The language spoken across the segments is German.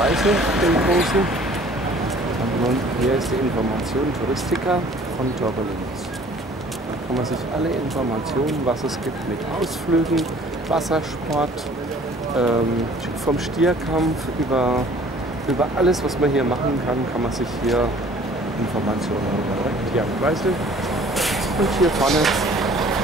Kreisel, den großen. Und nun, hier ist die Information Touristica von Torbelinz. Da kann man sich alle Informationen, was es gibt mit Ausflügen, Wassersport, ähm, vom Stierkampf über, über alles, was man hier machen kann, kann man sich hier Informationen holen. Hier am Kreisel. Und hier vorne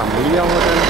Camellia Hotel.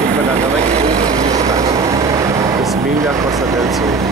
Geht man dann direkt hoch in die Stadt. Das Melia Costa del Sol.